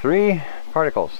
three particles,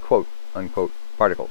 quote unquote particles.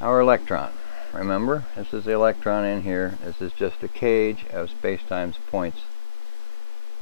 Our electron, remember, this is the electron in here. This is just a cage of space-time's points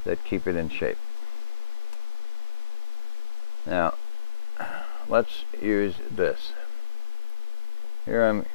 that keep it in shape. Now, let's use this. Here I'm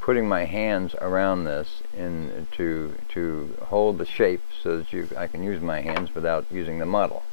putting my hands around this in to to hold the shape so that you I can use my hands without using the model.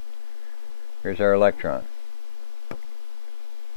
Here's our electron.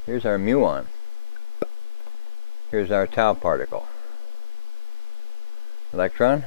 Here's our muon. Here's our tau particle. Electron,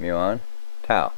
muon, tau.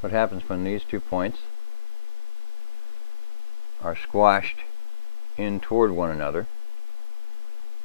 What happens when these two points are squashed in toward one another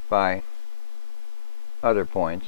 by other points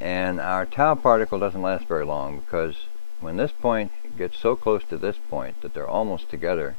and our tau particle doesn't last very long because when this point gets so close to this point that they're almost together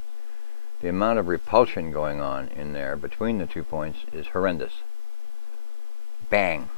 the amount of repulsion going on in there between the two points is horrendous. Bang.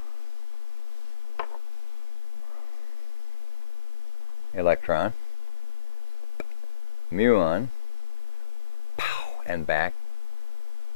Electron. Muon. Pow. And back.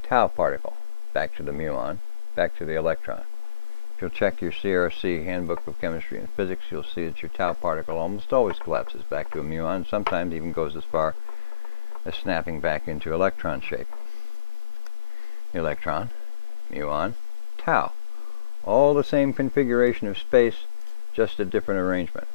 Tau particle. Back to the muon. Back to the electron. If you'll check your CRC Handbook of Chemistry and Physics, you'll see that your tau particle almost always collapses back to a muon, sometimes even goes as far as snapping back into electron shape. Electron, muon, tau. All the same configuration of space, just a different arrangement.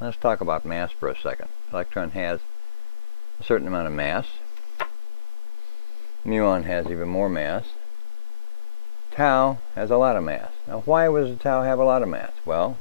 Let's talk about mass for a second. Electron has a certain amount of mass. Muon has even more mass. Tau has a lot of mass. Now why does the tau have a lot of mass? Well,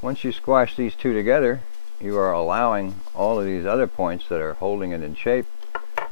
once you squash these two together, you are allowing all of these other points that are holding it in shape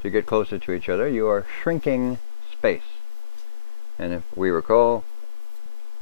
to get closer to each other. You are shrinking space. And if we recall,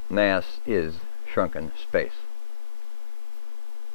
mass is shrunken space.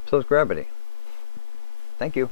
So is gravity. Thank you.